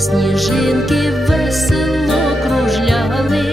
сніжинки весело кружляли,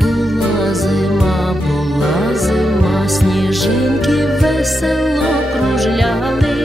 була зима, була зима, сніжинки весело кружляли,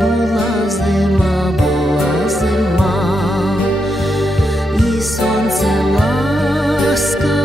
була зима, була зима, і сонце ласкаво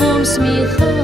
вам.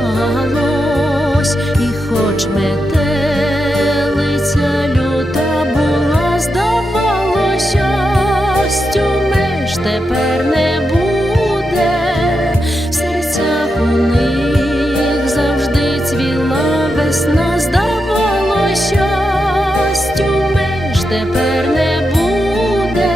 Тепер не буде,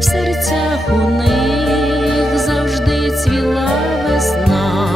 в серцях у них завжди цвіла весна.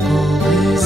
Коли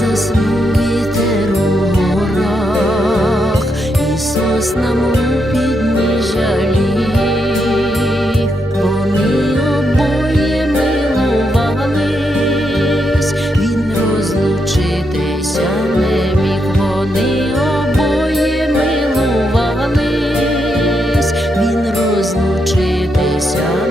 вітер у горах, і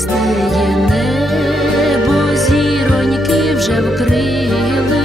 Чистеє небо, зіроньки вже вкрили,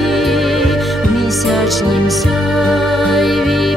в місячнім сяйві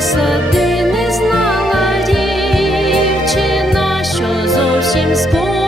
сади, не знала дівчина, що зовсім скоро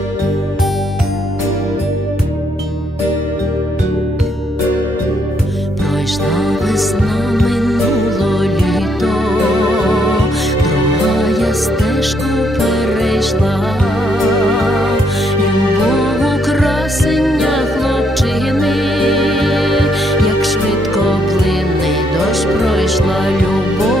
прийшла любов.